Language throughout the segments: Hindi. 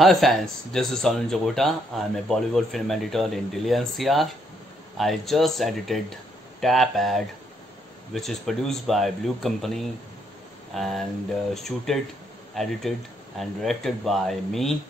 Hi fans, this is Anand Jagota. I'm a Bollywood film editor in Delhi NCR. I just edited Tap Ad, which is produced by Blue Company and uh, shooted, edited and directed by me.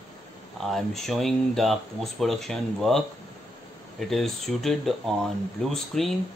I'm showing the post-production work. It is shooted on blue screen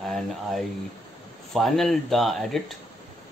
and I final the edit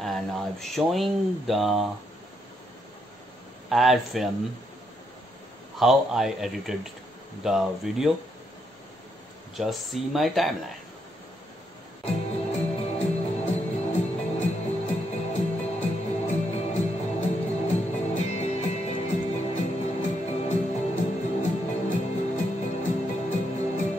and I'm showing the ad film how I edited the video just see my timeline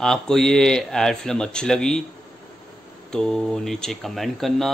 आपको ये एड फ़िल्म अच्छी लगी तो नीचे कमेंट करना,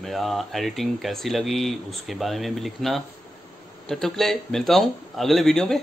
मेरा एडिटिंग कैसी लगी, उसके बारे में भी लिखना। तब तक ले मिलता हूँ अगले वीडियो में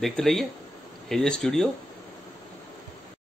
देखते रहिए एजे स्टूडियो